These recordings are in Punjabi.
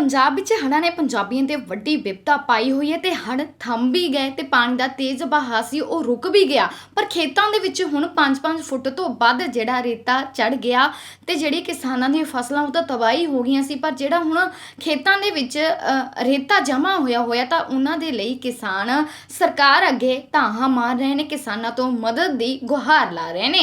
ਪੰਜਾਬ ਵਿੱਚ ਹੜ੍ਹਾਂ ਨੇ ਪੰਜਾਬੀਆਂ ਤੇ ਵੱਡੀ ਵਿਪਤਾ ਪਾਈ ਹੋਈ ਹੈ ਤੇ ਹੜ੍ਹ ਥੰਮ ਵੀ ਗਏ ਤੇ ਪਾਣੀ ਦਾ ਤੇਜ਼ ਵਹਾਅ ਸੀ ਉਹ ਰੁਕ ਵੀ ਗਿਆ। ਪਰ ਖੇਤਾਂ ਦੇ ਵਿੱਚ ਹੁਣ 5-5 ਫੁੱਟ ਤੋਂ ਵੱਧ ਜਿਹੜਾ ਰੇਤਾ ਚੜ ਗਿਆ ਤੇ ਜਿਹੜੀ ਕਿਸਾਨਾਂ ਦੀਆਂ ਫਸਲਾਂ ਉਹ ਤਾਂ ਤਬਾਹੀ ਹੋ ਗਈਆਂ ਸੀ ਪਰ ਜਿਹੜਾ ਹੁਣ ਖੇਤਾਂ ਦੇ ਵਿੱਚ ਅ, ਰੇਤਾ ਜਮ੍ਹਾਂ ਹੋਇਆ ਹੋਇਆ ਤਾਂ ਉਹਨਾਂ ਦੇ ਲਈ ਕਿਸਾਨ ਸਰਕਾਰ ਅੱਗੇ ਧਾਹਾਂ ਮਾਰ ਰਹੇ ਨੇ ਕਿਸਾਨਾਂ ਤੋਂ ਮਦਦ ਦੀ ਗੁਹਾਰ ਲਾ ਰਹੇ ਨੇ।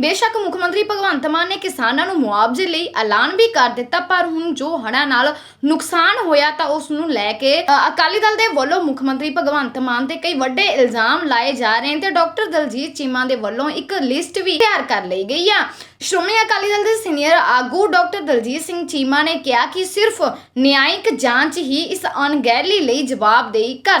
ਬੇਸ਼ੱਕ ਮੁੱਖ ਮੰਤਰੀ ਭਗਵੰਤ ਮਾਨ ਨੇ ਕਿਸਾਨਾਂ ਨੂੰ ਮੁਆਵਜ਼ੇ ਲਈ ਐਲਾਨ ਵੀ ਕਰ ਦਿੱਤਾ ਪਰ ਹੁਣ ਜੋ ਹੜ੍ਹਾਂ ਨਾਲ ਨੁਕਸਾਨ ਹੋਇਆ ਤਾਂ ਉਸ ਨੂੰ ਲੈ ਕੇ ਅਕਾਲੀ ਦਲ ਦੇ ਵੱਲੋਂ ਮੁੱਖ ਮੰਤਰੀ ਭਗਵੰਤ ਮਾਨ ਤੇ ਕਈ ਵੱਡੇ ਇਲਜ਼ਾਮ ਲਾਏ ਜਾ ਰਹੇ ਨੇ ਤੇ ਡਾਕਟਰ ਦਲਜੀਤ ਚੀਮਾ ਦੇ ਵੱਲੋਂ ਇੱਕ ਲਿਸਟ ਵੀ ਤਿਆਰ ਕਰ ਲਈ ਗਈ ਆ। ਸ਼੍ਰੋਮਣੀ ਅਕਾਲੀ ਦਲ ਦੇ ਸੀਨੀਅਰ ਆਗੂ ਡਾਕਟਰ ਦਲਜੀਤ ਸਿੰਘ ਚੀਮਾ ਨੇ ਕਿਹਾ ਕਿ ਸਿਰਫ ਨਿਆਇਕ ਜਾਂਚ ਹੀ ਇਸ ਅਣਗਹਿਲੀ ਲਈ ਜਵਾਬਦੇਹੀ ਕਰ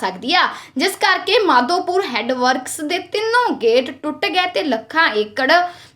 ਸਕਦੀ ਆ, ਜਿਸ ਕਰਕੇ ਮਾਧੋਪੁਰ ਹੈੱਡ ਦੇ ਤਿੰਨੋਂ ਗੇਟ ਟੁੱਟ ਗਏ ਤੇ ਲੱਖਾਂ ਏਕੜ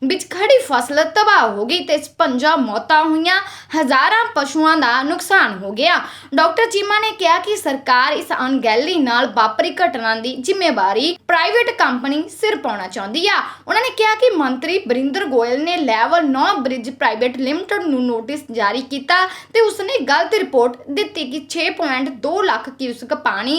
ਵਿੱਚ ਖੜੀ ਫਸਲ ਤਬਾਹ ਹੋ ਗਈ ਤੇ 55 ਮੌਤਾਂ ਹੋਈਆਂ, ਹਜ਼ਾਰਾਂ ਪਸ਼ੂਆਂ ਦਾ ਨੁਕਸਾਨ ਹੋ ਗਿਆ। ਡਾਕਟਰ ਚੀਮਾ ਨੇ ਕਿਹਾ ਕਿ ਸਰਕਾਰ ਇਸ ਅਣਗਹਿਲੀ ਨਾਲ ਵਾਪਰੀ ਘਟਨਾ ਦੀ ਜ਼ਿੰਮੇਵਾਰੀ ਪ੍ਰਾਈਵੇਟ ਕੰਪਨੀ ਸਿਰ ਪਾਉਣਾ ਚਾਹੁੰਦੀ ਆ। ਉਹਨਾਂ ਨੇ ਕਿਹਾ ਕਿ ਮੰਤਰੀ ਬਰਿੰਦਰ ਗੋਇਲ ਨੇ ਲੈਵਲ 9 ਬ੍ਰਿਜ ਪ੍ਰਾਈਵੇਟ ਲਿਮਟਿਡ ਨੂੰ ਨੋਟਿਸ ਜਾਰੀ ਕੀਤਾ ਤੇ ਉਸਨੇ ਗਲਤ ਰਿਪੋਰਟ ਦਿੱਤੀ ਕਿ 6.2 ਲੱਖ ਕਿਊਸਕ ਪਾਣੀ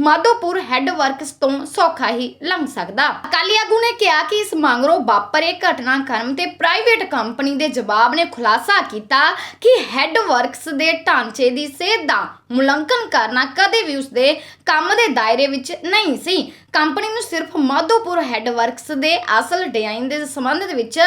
ਮਾਧੋਪੁਰ ਹੈੱਡ ਵਰਕਸ ਤੋਂ ਸੌਖਾ ਹੀ ਲੰਘ ਸਕਦਾ। ਅਕਾਲੀ ਆਗੂ ਨੇ ਕਿਹਾ ਕਿ ਇਸ ਮੰਗਰੋਂ ਵਾਪਰੇ ਘਟਨਾਕ੍ਰਮ ਤੇ ਪ੍ਰਾਈਵੇਟ ਕੰਪਨੀ ਦੇ ਜਵਾਬ ਨੇ ਖੁਲਾਸਾ ਕੀਤਾ ਕਿ ਹੈੱਡ ਵਰਕਸ ਦੇ ਢਾਂਚੇ ਦੀ ਸੇਧ ਦਾ ਮੁਲਾਂਕਣ ਕਰਨਾ ਕਦੇ ਵੀ ਉਸਦੇ ਕੰਮ ਦੇ ਦਾਇਰੇ ਵਿੱਚ ਨਹੀਂ ਸੀ। ਕੰਪਨੀ ਨੂੰ ਸਿਰਫ ਮਾਧੋਪੁਰ ਹੈੱਡ ਵਰਕਸ ਦੇ ਅਸਲ ਡਿਜ਼ਾਈਨ ਦੇ ਸੰਬੰਧ ਦੇ ਵਿੱਚ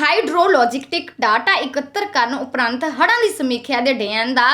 ਹਾਈਡਰੋਲੋਜਿਕਟਿਕ ਡਾਟਾ ਇਕੱਤਰ ਕਰਨ ਉਪਰੰਤ ਹੜ੍ਹਾਂ ਦੀ ਸਮੀਖਿਆ ਦੇ ਡਿਜ਼ਾਈਨ ਦਾ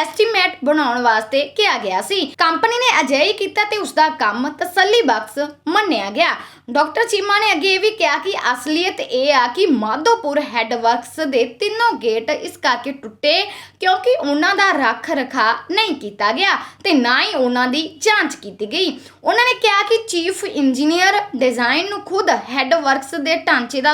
ਐਸਟੀਮੇਟ ਬਣਾਉਣ ਵਾਸਤੇ ਕਿਹਾ ਗਿਆ ਸੀ। ਕੰਪਨੀ ਨੇ ਅਜਿਹੀ ਕੀਤਾ ਤੇ ਉਸ ਦਾ ਕੰਮ ਤਸੱਲੀ ਬਖਸ਼ ਮੰਨਿਆ ਗਿਆ। ਡਾਕਟਰ ਚੀਮਾ ਨੇ ਅੱਗੇ ਇਹ ਵੀ ਕਿਹਾ ਕਿ ਅਸਲੀਅਤ ਇਹ ਆ ਕਿ ਮਾਧੋਪੁਰ ਹੈੱਡ ਵਰਕਸ ਦੇ ਤਿੰਨੋਂ ਗੇਟ ਇਸ ਕਰਕੇ ਟੁੱਟੇ ਕਿਉਂਕਿ ਉਹਨਾਂ ਦਾ ਰੱਖ ਰਖਾ ਨਹੀਂ ਕੀਤਾ ਗਿਆ ਤੇ ਨਾ ਹੀ ਉਹਨਾਂ ਦੀ ਜਾਂਚ ਕੀਤੀ ਗਈ। ਉਹਨਾਂ ਨੇ ਕਿਹਾ ਕਿ ਚੀਫ ਇੰਜੀਨੀਅਰ, ਡਿਜ਼ਾਈਨ ਨੂੰ ਖੁਦ ਹੈੱਡ ਵਰਕਸ ਦੇ ਢਾਂਚੇ ਦਾ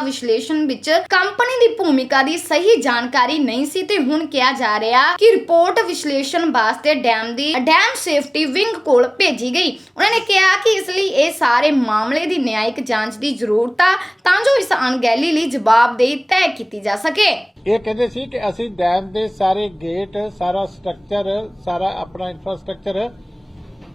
ਵਿਸ਼ਲੇਸ਼ਣ ਵਿੱਚ ਕੰਪਨੀ ਦੀ ਭੂਮਿਕਾ ਦੀ ਸਹੀ ਜਾਣਕਾਰੀ ਨਹੀਂ ਸੀ ਤੇ ਹੁਣ ਕਿਹਾ ਜਾ ਰਿਹਾ ਕਿ ਰਿਪੋਰਟ ਵਿਸ਼ਲੇਸ਼ਣ ਵਾਸਤੇ ਡੈਮ ਦੀ, ਡੈਮ ਸੇਫਟੀ ਵਿੰਗ ਕੋਲ ਭੇਜੀ ਗਈ। ਉਹਨਾਂ ਨੇ ਕਿਹਾ ਕਿ ਇਸ ਲਈ ਇਹ ਸਾਰੇ ਮਾਮਲੇ ਦੀ ਨਿਆਇਕ ਜਾਂਚ ਦੀ ਜ਼ਰੂਰਤ ਆ, ਤਾਂ ਜੋ ਇਸ ਅਣਗਹਿਲੀ ਲਈ ਜਵਾਬਦੇਹੀ ਤੈਅ ਕੀਤੀ ਜਾ ਸਕੇ। ਇਹ ਕਹਿੰਦੇ ਸੀ ਕਿ ਅਸੀਂ ਡੈਮ ਦੇ ਸਾਰੇ ਗੇਟ, ਸਾਰਾ ਸਟਰਕਚਰ, ਸਾਰਾ ਆਪਣਾ ਇਨਫਰਾਸਟ੍ਰਕਚਰ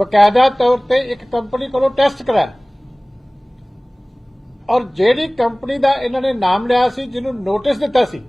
ਬਕਾਇਦਾ ਤੌਰ ਤੇ ਇੱਕ ਕੰਪਨੀ ਕੋਲੋਂ ਟੈਸਟ ਕਰਾਇਆ। ਔਰ ਜਿਹੜੀ ਕੰਪਨੀ ਦਾ ਇਹਨਾਂ ਨੇ ਨਾਮ ਲਿਆ ਸੀ, ਜਿਹਨੂੰ ਨੋਟਿਸ ਦਿੱਤਾ ਸੀ,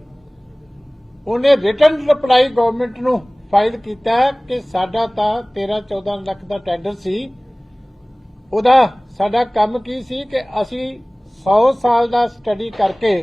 ਉਹਨੇ ਰਿਟਰਨ ਰਿਪਲਾਈ ਗਵਰਨਮੈਂਟ ਨੂੰ ਫਾਈਲ ਕੀਤਾ ਕਿ ਸਾਡਾ ਤਾਂ 13 14 ਲੱਖ ਦਾ ਟੈਂਡਰ ਸੀ। ਉਹਦਾ ਸਾਡਾ ਕੰਮ ਕੀ ਸੀ ਕਿ ਅਸੀਂ 100 ਸਾਲ ਦਾ ਸਟੱਡੀ ਕਰਕੇ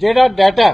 ਜਿਹੜਾ ਡਾਟਾ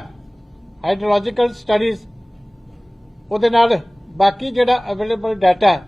ਹਾਈਡਰੋਲੋਜੀਕਲ ਸਟੱਡੀਜ਼ ਉਹਦੇ ਨਾਲ ਬਾਕੀ ਜਿਹੜਾ ਅਵੇਲੇਬਲ ਡਾਟਾ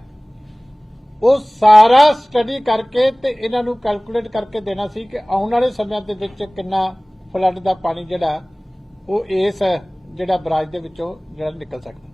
ਉਹ ਸਾਰਾ ਸਟੱਡੀ ਕਰਕੇ ਤੇ ਇਹਨਾਂ ਨੂੰ ਕੈਲਕੂਲੇਟ ਕਰਕੇ ਦੇਣਾ ਸੀ ਕਿ ਆਉਣ ਵਾਲੇ ਸਮਿਆਂ ਦੇ ਵਿੱਚ ਕਿੰਨਾ ਫਲੱਡ ਦਾ ਪਾਣੀ ਜਿਹੜਾ, ਉਹ ਇਸ ਜਿਹੜਾ ਬਰਾਜ ਦੇ ਵਿੱਚੋਂ ਜਿਹੜਾ ਨਿਕਲ ਸਕਦਾ।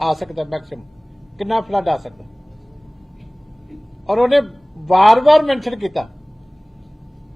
ਆ ਸਕਦਾ ਮੈਕਸਿਮਮ ਕਿੰਨਾ ਫਲੱਡ ਆ ਸਕਦਾ। ਔਰ ਉਹਨੇ ਵਾਰ-ਵਾਰ ਮੈਂਸ਼ਨ ਕੀਤਾ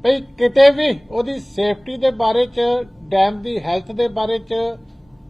ਭਈ ਕਿਤੇ ਵੀ ਉਹਦੀ ਸੇਫਟੀ ਦੇ ਬਾਰੇ ਚ ਡੈਮ ਦੀ ਹੈਲਥ ਦੇ ਬਾਰੇ ਚ,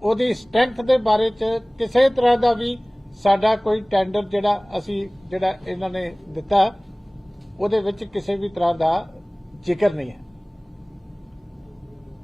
ਉਹਦੀ ਸਟਰੈਂਥ ਦੇ ਬਾਰੇ ਚ, ਕਿਸੇ ਤਰ੍ਹਾਂ ਦਾ ਵੀ ਸਾਡਾ ਕੋਈ ਟੈਂਡਰ ਜਿਹੜਾ ਅਸੀਂ ਜਿਹੜਾ ਇਹਨਾਂ ਨੇ ਦਿੱਤਾ, ਉਹਦੇ ਵਿੱਚ ਕਿਸੇ ਵੀ ਤਰ੍ਹਾਂ ਦਾ ਜ਼ਿਕਰ ਨਹੀਂ ਹੈ।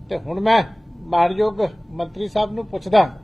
ਤੇ ਹੁਣ ਮੈਂ ਮਾਨਯੋਗ ਮੰਤਰੀ ਸਾਹਿਬ ਨੂੰ ਪੁੱਛਦਾ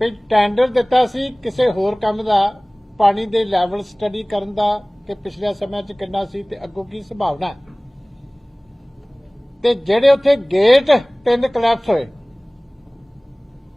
ਵੀ ਟੈਂਡਰ ਦਿੱਤਾ ਸੀ ਕਿਸੇ ਹੋਰ ਕੰਮ ਦਾ, ਪਾਣੀ ਦੇ ਲੈਵਲ ਸਟੱਡੀ ਕਰਨ ਦਾ ਕਿ ਪਿਛਲੇ ਸਮਿਆਂ 'ਚ ਕਿੰਨਾ ਸੀ ਤੇ ਅੱਗੋਂ ਕੀ ਸੰਭਾਵਨਾ ਹੈ? ਤੇ ਜਿਹੜੇ ਉੱਥੇ ਗੇਟ ਤਿੰਨ ਕਲੈਪਸ ਹੋਏ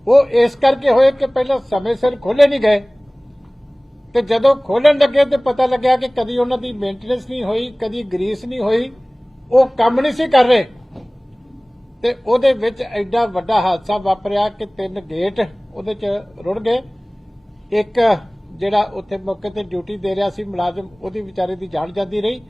ਉਹ ਇਸ ਕਰਕੇ ਹੋਏ ਕਿ ਪਹਿਲਾਂ ਸਮੇਂ ਸਿਰ ਖੋਲੇ ਨਹੀਂ ਗਏ। ਤੇ ਜਦੋਂ ਖੋਲਣ ਲੱਗੇ ਤੇ ਪਤਾ ਲੱਗਿਆ ਕਿ ਕਦੀ ਉਹਨਾਂ ਦੀ ਮੇਨਟੇਨੈਂਸ ਨਹੀਂ ਹੋਈ, ਕਦੀ ਗਰੀਸ ਨਹੀਂ ਹੋਈ, ਉਹ ਕੰਮ ਨਹੀਂ ਸੀ ਕਰ ਰਹੇ। ਤੇ ਉਹਦੇ ਵਿੱਚ ਐਡਾ ਵੱਡਾ ਹਾਦਸਾ ਵਾਪਰਿਆ ਕਿ ਤਿੰਨ ਗੇਟ ਉਹਦੇ 'ਚ ਰੁੜ ਗਏ। ਇੱਕ ਜਿਹੜਾ ਉੱਥੇ ਮੌਕੇ ਤੇ ਡਿਊਟੀ ਦੇ ਰਿਹਾ ਸੀ, ਮੁਲਾਜ਼ਮ ਉਹਦੀ ਵਿਚਾਰੇ ਦੀ ਜਾਨ ਜਾਂਦੀ ਰਹੀ।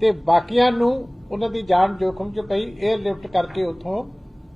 ਤੇ ਬਾਕੀਆਂ ਨੂੰ ਉਹਨਾਂ ਦੀ ਜਾਨ ਜੋਖਮ 'ਚ ਪਈ 에ਅਰ ਲਿਫਟ ਕਰਕੇ ਉੱਥੋਂ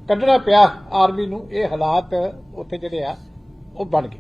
ਕੱਢਣਾ ਪਿਆ ਆਰਮੀ ਨੂੰ, ਇਹ ਹਾਲਾਤ ਉੱਥੇ ਜਿਹੜੇ ਆ, ਉਹ ਬਣ ਗਏ।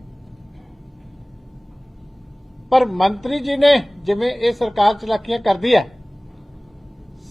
ਪਰ ਮੰਤਰੀ ਜੀ ਨੇ ਜਿਵੇਂ ਇਹ ਸਰਕਾਰ ਚਲਾਕੀਆਂ ਕਰਦੀ ਹੈ,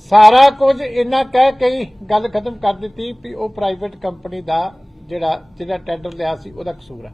ਸਾਰਾ ਕੁਝ ਇਹਨਾਂ ਕਹਿ ਕੇ ਹੀ ਗੱਲ ਖਤਮ ਕਰ ਦਿੱਤੀ ਵੀ ਉਹ ਪ੍ਰਾਈਵੇਟ ਕੰਪਨੀ ਦਾ ਜਿਹੜਾ ਜਿਹੜਾ ਟੈਂਡਰ ਲਿਆ ਸੀ, ਉਹਦਾ ਕਸੂਰ ਹੈ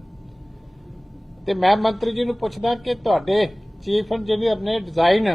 ਤੇ ਮੈਂ ਮੰਤਰੀ ਜੀ ਨੂੰ ਪੁੱਛਦਾ ਕਿ ਤੁਹਾਡੇ ਚੀਫ ਇੰਜੀਨੀਅਰ ਨੇ ਡਿਜ਼ਾਈਨ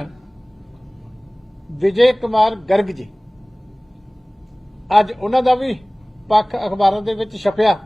ਵਿਜੇ ਕੁਮਾਰ ਗਰਗ ਜੀ, ਅੱਜ ਉਹਨਾਂ ਦਾ ਵੀ ਪੱਖ ਅਖਬਾਰਾਂ ਦੇ ਵਿੱਚ ਛਪਿਆ।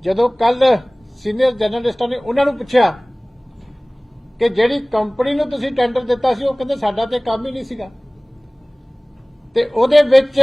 ਜਦੋਂ ਕੱਲ ਸੀਨੀਅਰ ਜਰਨਲਿਸਟਾਂ ਨੇ ਉਹਨਾਂ ਨੂੰ ਪੁੱਛਿਆ ਕਿ ਜਿਹੜੀ ਕੰਪਨੀ ਨੂੰ ਤੁਸੀਂ ਟੈਂਡਰ ਦਿੱਤਾ ਸੀ, ਉਹ ਕਹਿੰਦੇ ਸਾਡਾ ਤੇ ਕੰਮ ਹੀ ਨਹੀਂ ਸੀਗਾ। ਤੇ ਉਹਦੇ ਵਿੱਚ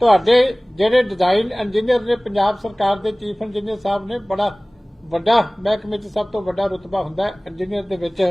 ਤੁਹਾਡੇ ਜਿਹੜੇ ਡਿਜ਼ਾਈਨ ਇੰਜੀਨੀਅਰ ਨੇ, ਪੰਜਾਬ ਸਰਕਾਰ ਦੇ ਚੀਫ ਇੰਜੀਨੀਅਰ ਸਾਹਿਬ ਨੇ ਬੜਾ ਵੱਡਾ ਮਹਿਕਮੇ 'ਚ ਸਭ ਤੋਂ ਵੱਡਾ ਰੁਤਬਾ ਹੁੰਦਾ ਇੰਜੀਨੀਅਰ ਦੇ ਵਿੱਚ।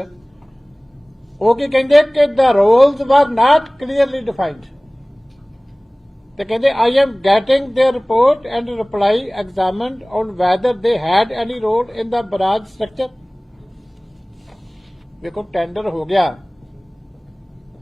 ਉਹ ਕੀ ਕਹਿੰਦੇ ਕਿ the roles were not clearly defined. ਤੇ ਕਹਿੰਦੇ I am getting their report and reply examined on whether the head any role in the barrage structure. ਵੇਖੋ ਟੈਂਡਰ ਹੋ ਗਿਆ।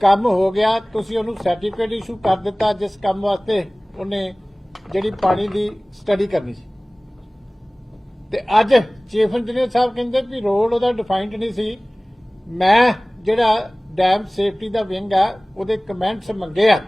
ਕੰਮ ਹੋ ਗਿਆ, ਤੁਸੀਂ ਉਹਨੂੰ ਸਰਟੀਫਿਕੇਟ ਇਸ਼ੂ ਕਰ ਦਿੱਤਾ, ਜਿਸ ਕੰਮ ਵਾਸਤੇ ਉਹਨੇ ਜਿਹੜੀ ਪਾਣੀ ਦੀ ਸਟੱਡੀ ਕਰਨੀ ਸੀ। ਤੇ ਅੱਜ ਚੀਫ ਇੰਜੀਨੀਅਰ ਸਾਹਿਬ ਕਹਿੰਦੇ ਵੀ ਰੋਡ ਉਹਦਾ ਡਿਫਾਈਨਡ ਨਹੀਂ ਸੀ। ਮੈਂ ਜਿਹੜਾ ਡੈਮ ਸੇਫਟੀ ਦਾ ਵਿੰਗ ਆ, ਉਹਦੇ ਕਮੈਂਟਸ ਮੰਗੇ ਆ।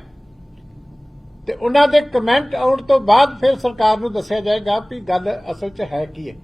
ਤੇ ਉਹਨਾਂ ਦੇ ਕਮੈਂਟ ਆਉਣ ਤੋਂ ਬਾਅਦ ਫਿਰ ਸਰਕਾਰ ਨੂੰ ਦੱਸਿਆ ਜਾਏਗਾ ਵੀ ਗੱਲ ਅਸਲ 'ਚ ਹੈ ਕੀ ਹੈ।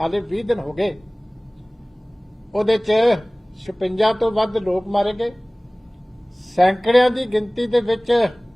ਹਾਲੇ 20 ਦਿਨ ਹੋ ਗਏ। ਉਹਦੇ 'ਚ 56 ਤੋਂ ਵੱਧ ਲੋਕ ਮਾਰੇ ਗਏ। ਸੈਂਕੜਿਆਂ ਦੀ ਗਿਣਤੀ ਦੇ ਵਿੱਚ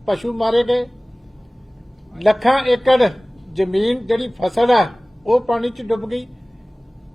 ਪਸ਼ੂ ਮਾਰੇ ਗਏ। ਲੱਖਾਂ ਏਕੜ ਜ਼ਮੀਨ ਜਿਹੜੀ ਫਸਲ ਆ, ਉਹ ਪਾਣੀ 'ਚ ਡੁੱਬ ਗਈ।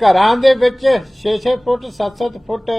ਘਰਾਂ ਦੇ ਵਿੱਚ 6-6 ਫੁੱਟ 7-7 ਫੁੱਟ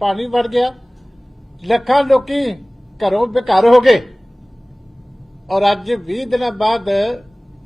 ਪਾਣੀ ਵੜ ਗਿਆ। ਲੱਖਾਂ ਲੋਕੀ ਘਰੋਂ ਬੇਘਰ ਹੋ ਗਏ। ਔਰ ਅੱਜ 20 ਦਿਨਾਂ ਬਾਅਦ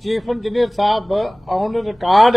ਚੀਫ ਇੰਜੀਨੀਅਰ ਸਾਹਿਬ ਔਨ ਰਿਕਾਰਡ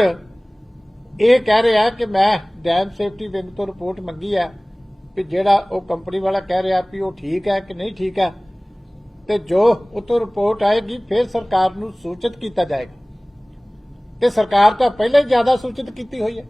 ਇਹ ਕਹਿ ਰਿਹਾ ਕਿ ਮੈਂ ਡੈਮ ਸੇਫਟੀ ਵਿੰਗ ਤੋਂ ਰਿਪੋਰਟ ਮੰਗੀ ਹੈ ਕਿ ਜਿਹੜਾ ਉਹ ਕੰਪਨੀ ਵਾਲਾ ਕਹਿ ਰਿਹਾ ਵੀ ਉਹ ਠੀਕ ਹੈ ਕਿ ਨਹੀਂ ਠੀਕ ਹੈ ਤੇ ਜੋ ਉਤੋਂ ਰਿਪੋਰਟ ਆਏਗੀ, ਫਿਰ ਸਰਕਾਰ ਨੂੰ ਸੂਚਿਤ ਕੀਤਾ ਜਾਏਗਾ। ਤੇ ਸਰਕਾਰ ਤਾਂ ਪਹਿਲਾਂ ਹੀ ਜ਼ਿਆਦਾ ਸੂਚਿਤ ਕੀਤੀ ਹੋਈ ਹੈ।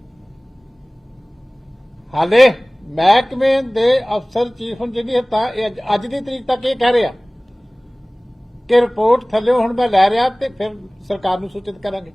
ਹਾਲੇ ਮਹਿਕਮੇ ਦੇ ਅਫਸਰ, ਚੀਫ ਇੰਜੀਨੀਅਰ ਤਾਂ ਇਹ ਅੱਜ- ਅੱਜ ਦੀ ਤਰੀਕ ਤੱਕ ਇਹ ਕਹਿ ਰਿਹਾ ਕਿ ਰਿਪੋਰਟ ਥੱਲੇ ਹੁਣ ਮੈਂ ਲੈ ਰਿਹਾ ਤੇ ਫਿਰ ਸਰਕਾਰ ਨੂੰ ਸੂਚਿਤ ਕਰਾਂਗੇ।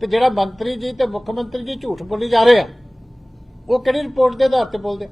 ਤੇ ਜਿਹੜਾ ਮੰਤਰੀ ਜੀ ਤੇ ਮੁੱਖ ਮੰਤਰੀ ਜੀ ਝੂਠ ਬੋਲੀ ਜਾ ਰਹੇ ਆ, ਉਹ ਕਿਹੜੀ ਰਿਪੋਰਟ ਦੇ ਆਧਾਰ ਤੇ ਬੋਲਦੇ?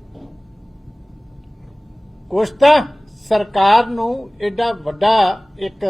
ਕੁਛ ਤਾਂ ਸਰਕਾਰ ਨੂੰ ਐਡਾ ਵੱਡਾ ਇੱਕ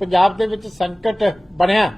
ਪੰਜਾਬ ਦੇ ਵਿੱਚ ਸੰਕਟ ਬਣਿਆ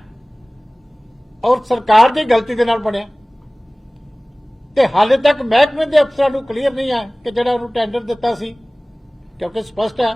ਔਰ ਸਰਕਾਰ ਦੀ ਗਲਤੀ ਦੇ ਨਾਲ ਬਣਿਆ। ਤੇ ਹਾਲੇ ਤੱਕ ਮਹਿਕਮੇ ਦੇ ਅਫਸਰਾਂ ਨੂੰ ਕਲੀਅਰ ਨਹੀਂ ਆ ਕਿ ਜਿਹੜਾ ਉਹਨੂੰ ਟੈਂਡਰ ਦਿੱਤਾ ਸੀ, ਕਿਉਂਕਿ ਸਪਸ਼ਟ ਹੈ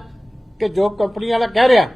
ਕਿ ਜੋ ਕੰਪਨੀ ਵਾਲਾ ਕਹਿ ਰਿਹਾ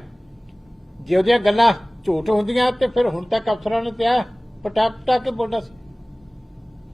ਜੇ ਉਹਦੀਆਂ ਗੱਲਾਂ ਝੂਠ ਹੁੰਦੀਆਂ ਤੇ ਫਿਰ ਹੁਣ ਤੱਕ ਅਫਸਰਾਂ ਨੇ ਤੇ ਆ ਪਟਾ ਪਟਾ ਕੇ ਬੋਲਣਾ ਸੀ।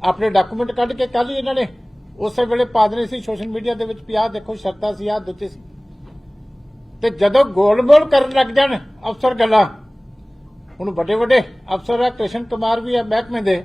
ਆਪਣੇ ਡਾਕੂਮੈਂਟ ਕੱਢ ਕੇ ਕੱਲ ਹੀ ਇਹਨਾਂ ਨੇ ਉਸੇ ਵੇਲੇ ਪਾ ਦੇਣੇ ਸੀ ਸੋਸ਼ਲ ਮੀਡੀਆ ਦੇ ਵਿੱਚ ਵੀ ਆਹ ਦੇਖੋ ਸ਼ਰਤਾਂ ਸੀ, ਆਹ ਦਿੱਤੇ ਸੀ। ਤੇ ਜਦੋਂ ਗੋਲਮੋਲ ਕਰਨ ਲੱਗ ਜਾਣ ਅਫਸਰ ਗੱਲਾਂ, ਹੁਣ ਵੱਡੇ ਵੱਡੇ ਅਫਸਰ ਆ, ਕ੍ਰਿਸ਼ਨ ਕੁਮਾਰ ਵੀ ਆ ਮਹਿਕਮੇ ਦੇ,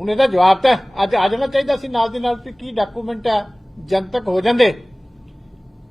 ਹੁਣ ਇਹਦਾ ਜਵਾਬ ਤਾਂ ਅੱਜ ਆ ਜਾਣਾ ਚਾਹੀਦਾ ਸੀ ਨਾਲ ਦੀ ਨਾਲ ਵੀ ਕੀ ਡਾਕੂਮੈਂਟ ਆ, ਜਨਤਕ ਹੋ ਜਾਂਦੇ।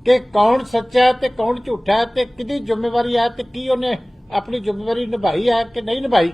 ਕਿ ਕੌਣ ਸੱਚਾ ਹੈ ਤੇ ਕੌਣ ਝੂਠਾ ਹੈ ਤੇ ਕਿਹਦੀ ਜ਼ਿੰਮੇਵਾਰੀ ਹੈ ਤੇ ਕੀ ਉਹਨੇ ਆਪਣੀ ਜ਼ਿੰਮੇਵਾਰੀ ਨਿਭਾਈ ਹੈ ਕਿ ਨਹੀਂ ਨਿਭਾਈ?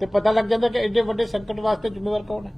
ਤੇ ਪਤਾ ਲੱਗ ਜਾਂਦਾ ਕਿ ਐਡੇ ਵੱਡੇ ਸੰਕਟ ਵਾਸਤੇ ਜ਼ਿੰਮੇਵਾਰ ਕੌਣ ਹੈ।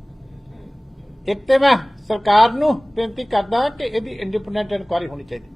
ਇੱਕ ਤੇ ਮੈਂ ਸਰਕਾਰ ਨੂੰ ਬੇਨਤੀ ਕਰਦਾ ਕਿ ਇਹਦੀ ਇੰਡੀਪੈਂਡੈਂਟ ਇਨਕੁਆਇਰੀ ਹੋਣੀ ਚਾਹੀਦੀ।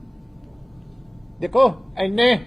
ਦੇਖੋ, ਇੰਨੇ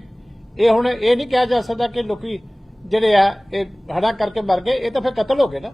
ਇਹ ਹੁਣ ਇਹ ਨਹੀਂ ਕਿਹਾ ਜਾ ਸਕਦਾ ਕਿ ਲੋਕੀ ਜਿਹੜੇ ਆ, ਇਹ ਹੜਾ ਕਰਕੇ ਮਰ ਗਏ, ਇਹ ਤਾਂ ਫਿਰ ਕਤਲ ਹੋ ਗਏ ਨਾ।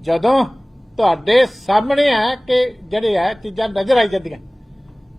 ਜਦੋਂ ਤੁਹਾਡੇ ਸਾਹਮਣੇ ਆ ਕਿ ਜਿਹੜੇ ਆ, ਚੀਜ਼ਾਂ ਨਜ਼ਰ ਆਈ ਜਾਂਦੀਆਂ।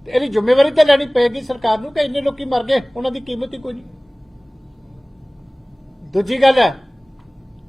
ਇਹਦੀ ਜ਼ਿੰਮੇਵਾਰੀ ਤਾਂ ਲੈਣੀ ਪਏਗੀ ਸਰਕਾਰ ਨੂੰ ਕਿ ਇੰਨੇ ਲੋਕੀ ਮਰ ਗਏ, ਉਹਨਾਂ ਦੀ ਕੀਮਤ ਹੀ ਕੋਈ ਨਹੀਂ। ਦੂਜੀ ਗੱਲ ਹੈ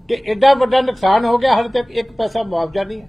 ਕਿ ਐਡਾ ਵੱਡਾ ਨੁਕਸਾਨ ਹੋ ਗਿਆ ਹਾਲੇ ਤੱਕ ਇੱਕ ਪੈਸਾ ਮੁਆਵਜ਼ਾ ਨਹੀਂ ਹੈ।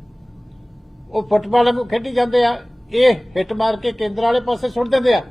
ਉਹ ਫੁੱਟਬਾਲ ਨੂੰ ਖੇਡੀ ਜਾਂਦੇ ਆ, ਇਹ ਹਿੱਟ ਮਾਰ ਕੇ ਕੇਂਦਰ ਵਾਲੇ ਪਾਸੇ ਸੁੱਟ ਦਿੰਦੇ ਆ।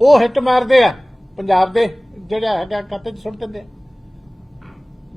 ਉਹ ਹਿੱਟ ਮਾਰਦੇ ਆ, ਪੰਜਾਬ ਦੇ ਜਿਹੜਾ ਹੈਗਾ ਖਾਤੇ 'ਚ ਸੁੱਟ ਦਿੰਦੇ ਆ।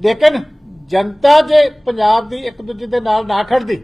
ਲੇਕਿਨ ਜਨਤਾ ਜੇ ਪੰਜਾਬ ਦੀ ਇੱਕ ਦੂਜੇ ਦੇ ਨਾਲ ਨਾ ਖੜਦੀ,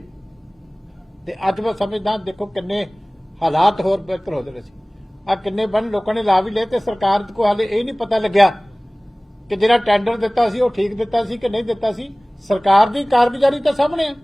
ਤੇ ਅੱਜ ਮੈਂ ਸਮਝਦਾ ਦੇਖੋ ਕਿੰਨੇ ਹਾਲਾਤ ਹੋਰ ਬਿਹਤਰ ਹੋ ਜਾਣੇ ਸੀ। ਆ ਕਿੰਨੇ ਬੰਨ ਲੋਕਾਂ ਨੇ ਲਾ ਵੀ ਲਏ ਤੇ ਸਰਕਾਰ ਕੋ ਹਾਲੇ ਇਹ ਨਹੀਂ ਪਤਾ ਲੱਗਿਆ ਕਿ ਜਿਹੜਾ ਟੈਂਡਰ ਦਿੱਤਾ ਸੀ, ਉਹ ਠੀਕ ਦਿੱਤਾ ਸੀ ਕਿ ਨਹੀਂ ਦਿੱਤਾ ਸੀ। ਸਰਕਾਰ ਦੀ ਕਾਰਗੁਜ਼ਾਰੀ ਤਾਂ ਸਾਹਮਣੇ ਆ।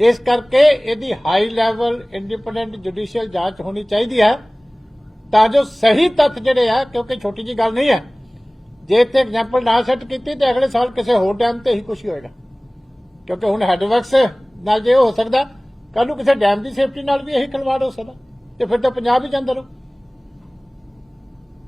ਇਸ ਕਰਕੇ ਇਹਦੀ ਹਾਈ ਲੈਵਲ ਇੰਡੀਪੈਂਡੈਂਟ ਜੁਡੀਸ਼ੀਅਲ ਜਾਂਚ ਹੋਣੀ ਚਾਹੀਦੀ ਹੈ। ਤਾਂ ਜੋ ਸਹੀ ਤੱਥ ਜਿਹੜੇ ਆ, ਕਿਉਂਕਿ ਛੋਟੀ ਜੀ ਗੱਲ ਨਹੀਂ ਹੈ। ਜੇ ਇੱਥੇ ਐਗਜ਼ਾਮਪਲ ਨਾ ਸੈੱਟ ਕੀਤੀ ਤੇ ਅਗਲੇ ਸਾਲ ਕਿਸੇ ਹੋਰ ਟਾਈਮ ਤੇ ਹੀ ਕੁਝ ਹੋਏਗਾ। ਕਿਉਂਕਿ ਹੁਣ ਹੈਡਵਰਕਸ ਨਾਲ ਜੇ ਹੋ ਸਕਦਾ ਕੱਲ ਨੂੰ ਕਿਸੇ ਡੈਮ ਦੀ ਸੇਫਟੀ ਨਾਲ ਵੀ ਇਹੀ ਖਲਵਾੜ ਹੋ ਸਕਦਾ। ਤੇ ਫਿਰ ਤਾਂ ਪੰਜਾਬ ਹੀ ਜਾਂਦਾ ਰਹੂ।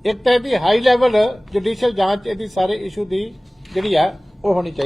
ਇੱਕ ਤਾਂ ਇਹਦੀ ਹਾਈ ਲੈਵਲ ਜੁਡੀਸ਼ੀਅਲ ਜਾਂਚ, ਇਹਦੀ ਸਾਰੇ ਇਸ਼ੂ ਦੀ ਜਿਹੜੀ ਆ, ਉਹ ਹੋਣੀ ਚਾਹੀਦੀ।